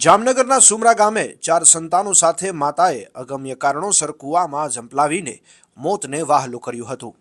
જામનગરના સુમરા ગામે ચાર સંતાનો સાથે માતાએ અગમ્ય કારણોસર કૂવામાં ઝંપલાવીને મોતને વહાલું કર્યું હતું.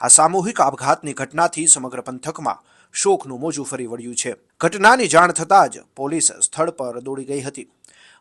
આ સામૂહિક આપઘાતની ઘટનાથી સમગ્ર પંથકમાં શોકનું મોજું ફરી વળ્યું છે. ઘટનાની જાણ થતાં જ પોલીસ સ્થળ પર દોડી ગઈ હતી.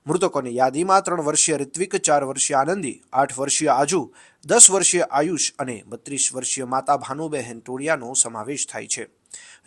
મૃતકોની યાદીમાં ત્રણ વર્ષીય રિત્વિક, ચાર વર્ષીય આનંદી, આઠ વર્ષીય આજુ, દસ વર્ષીય આયુષ અને બત્રીસ વર્ષીય માતા ભાનુબહેન ટોળિયાનો સમાવેશ થાય છે.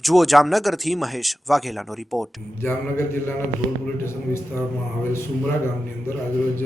જુઓ જામનગરથી મહેશ વાઘેલાનો રિપોર્ટ જામનગર જિલ્લાના ધ્રોલ પોલીસ સ્ટેશન વિસ્તારમાં આવેલ સુમરા ગામની અંદર આજરોજ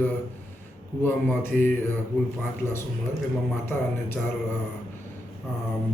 કૂવામાંથી કુલ પાંચ લાશો મળે તેમાં માતા અને ચાર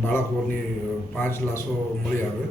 બાળકોની પાંચ લાશો મળી આવે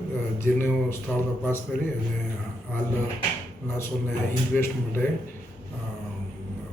જેને સ્થળ તપાસ કરી અને હાલ લાશોને ઇન્વેસ્ટ માટે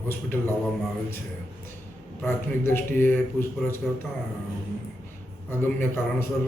હોસ્પિટલ લાવવામાં આવેલ છે. પ્રાથમિક દ્રષ્ટિએ પૂછપરછ કરતાં અગમ્ય કારણસર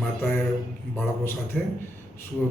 માતાએ બાળકો સાથે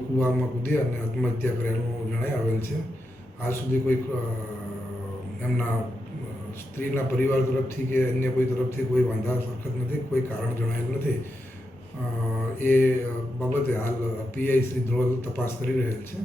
કૂવામાં કૂદી અને આત્મહત્યા કરેલું જણાઈ આવેલ છે. આજ સુધી કોઈ એમના સ્ત્રીના પરિવાર તરફથી કે અન્ય કોઈ તરફથી કોઈ વાંધા સખત નથી, કોઈ કારણ જણાયેલ નથી. એ બાબતે હાલ પીઆઈ શ્રી ધ્રોલ તપાસ કરી રહેલ છે.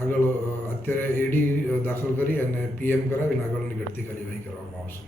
આગળ અત્યારે એડી દાખલ કરી અને પીએમ કરાવીને આગળની ઘટતી કાર્યવાહી કરવામાં આવશે.